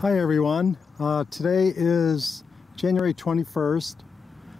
Hi everyone. Uh, today is January 21st,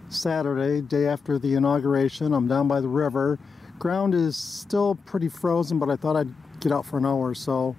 Saturday, day after the inauguration. I'm down by the river. Ground is still pretty frozen, but I thought I'd get out for an hour or so.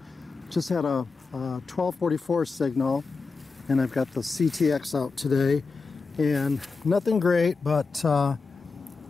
Just had a, a 1244 signal, and I've got the CTX out today. And nothing great, but uh,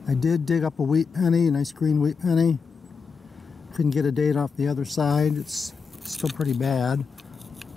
I did dig up a wheat penny, a nice green wheat penny. Couldn't get a date off the other side. It's still pretty bad.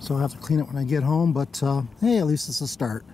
So I'll have to clean it when I get home, but uh, hey, at least it's a start.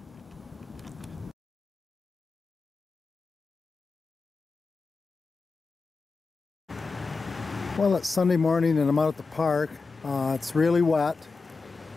Well, it's Sunday morning and I'm out at the park. Uh, it's really wet.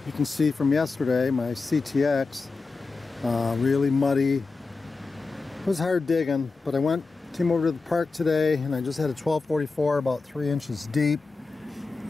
You can see from yesterday, my CTX, uh, really muddy. It was hard digging, but I went, came over to the park today and I just had a 1244 about three inches deep.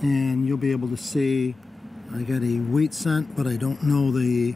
And you'll be able to see I got a wheat cent, but I don't know the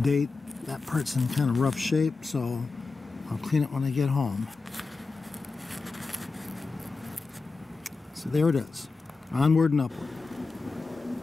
date. That part's in kind of rough shape, so I'll clean it when I get home. So there it is. Onward and upward.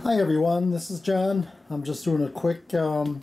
Hi everyone, this is John. I'm just doing a quick um,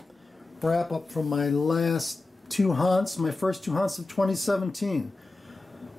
wrap up from my last two hunts, my first two hunts of 2017.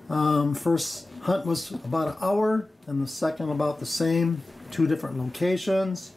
Um, first hunt was about an hour and the second about the same, two different locations.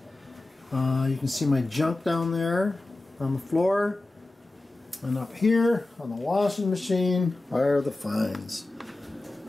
Uh, you can see my junk down there on the floor. And up here on the washing machine are the finds.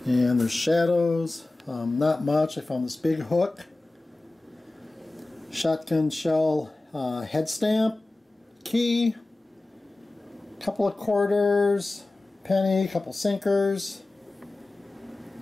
And there's shadows, um, not much. I found this big hook, shotgun shell uh, head stamp, key, couple of quarters, penny, couple sinkers,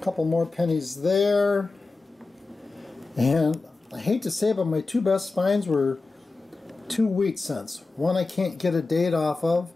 couple more pennies there. And I hate to say but my two best finds were two wheat cents. One I can't get a date off of,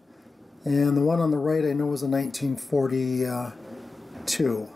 and the one on the right I know was a 1942.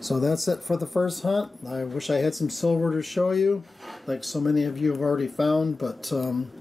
So that's it for the first hunt. I wish I had some silver to show you, like so many of you have already found, but um,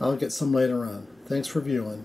I'll get some later on. Thanks for viewing.